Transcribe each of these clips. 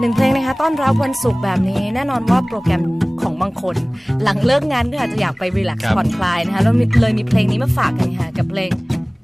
หนึ่งเพลงนะคะต้อนรับวันศุกร์แบบนี้ แน่นอนว่าโปรแกรมของบางคน หลังเลิกงานก็อาจจะอยากไปรีแลกซ์ผ่อนคลายนะคะแล้วเลยมีเพลงนี้มาฝากกันค่ะกับเพลง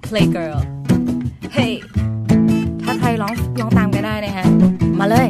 Play Girl Hey ถ้าใครร้องร้องตามก็ได้นะคะมาเลย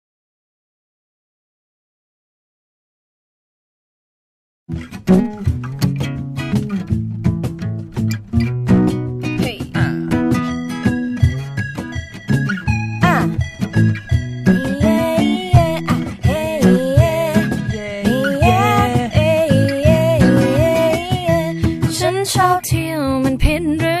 ชอบเที่ยวมันเพ้นหรือ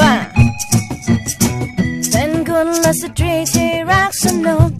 มาเป็นคนละสตรีที่รักสนุก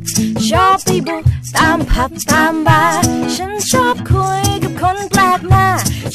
ชอบไปบุกตามผับตามบาร์ฉันชอบคุยกับคนแปลกหน้า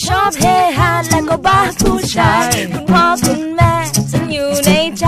ชอบเฮฮาและก็บ้าผู้ชาย คุณพ่อคุณแม่ฉันอยู่ในใจ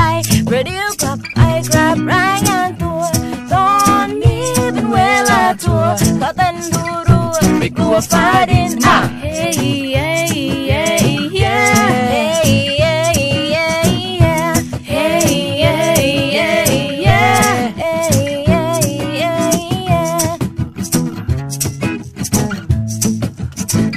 ประเดี๋ยวกลับไปกราบรายงานตัว ตอนนี้เป็นเวลาทัวร์ขอเต้นรัวรัวๆไม่กลัวฟ้าดินอะ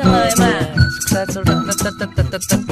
จังเลยมา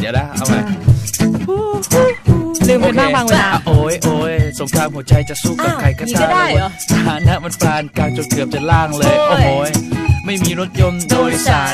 เดี๋ยวนะเอาใหม่ลืมเป็นบ้างบางเวลาโอ้ยโอ้ยสงครามหัวใจจะสู้กับอ้าวใครก็นี่ก็ได้เหรอฐานะมันปานกลางจนเกือบจะล่างเลย โอ้โอ้ยโหยไม่มีรถยนต์โดยสาร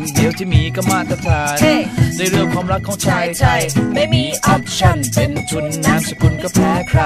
อย่างอย่างเดียวที่มีก็มาตรฐานเฮ้ในเรื่องความรักของชายไทใช่ยไม่มีออปชั่นเป็นทุนนามสกุลก็แพ้ใคร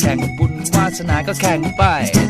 แข่งบุญวาสนาก็แข่งไป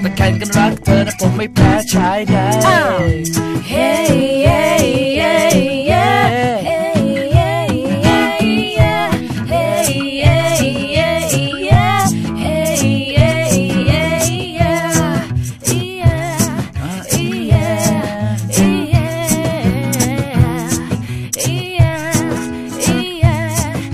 แต่แข่งกันรักเธอนะผมไม่แพ้ชายใดอ้าวเฮ้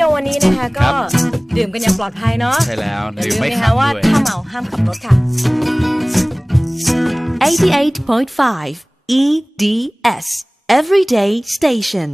ที่ไปเที่ยววันนี้นะคะ ก็ดื่มกันอย่างปลอดภัยเนาะใช่แล้วอย่าดื่ลืมมไม่นะขัคะบว่าด้วย ถ้าเมาห้ามขับรถค่ะ 88.5 EDS Everyday Station